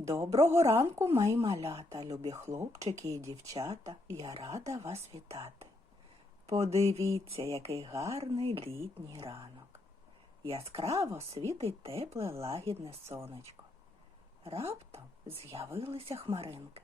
Доброго ранку, мої малята, любі хлопчики і дівчата. Я рада вас вітати. Подивіться, який гарний літній ранок. Яскраво світить тепле лагідне сонечко. Раптом з'явилися хмаринки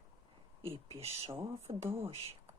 і пішов дощик.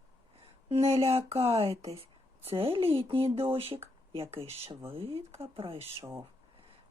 Не лякайтесь, це літній дощик, який швидко пройшов.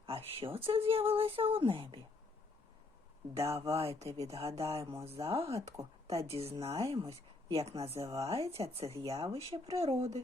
А що це з'явилося у небі? Давайте відгадаємо загадку та дізнаємось, як називається це явище природи.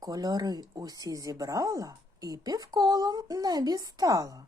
Кольори усі зібрала і півколом небі стала.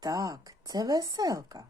Так, це веселка.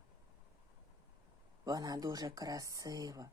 Вона дуже красива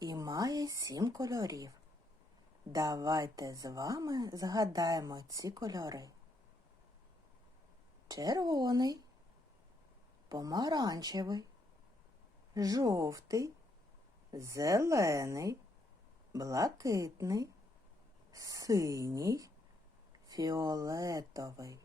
і має сім кольорів. Давайте з вами згадаємо ці кольори. Червоний помаранчевий, жовтий, зелений, блакитний, синій, фіолетовий.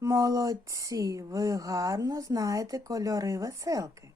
Молодці, ви гарно знаєте кольори веселки.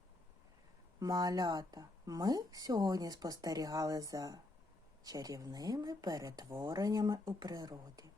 Малята, ми сьогодні спостерігали за чарівними перетвореннями у природі.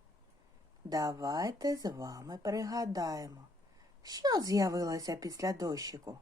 Давайте з вами пригадаємо, що з'явилося після дощику?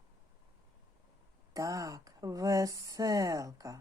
Так, веселка.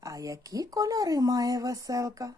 А які кольори має веселка?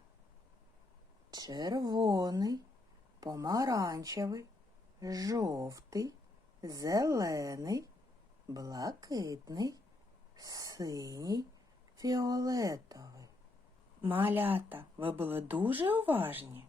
Червоний, помаранчевий, жовтий, зелений, блакитний, синій, фіолетовий. Малята, ви були дуже уважні.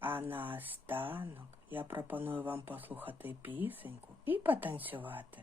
А наостанок я пропоную вам послухати пісеньку і потанцювати.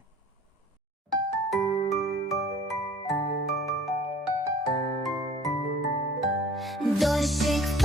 Дощик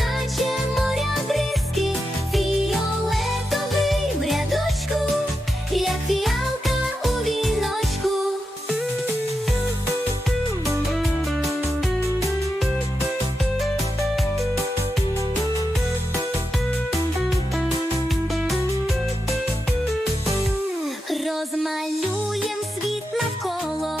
малюєм світ навколо.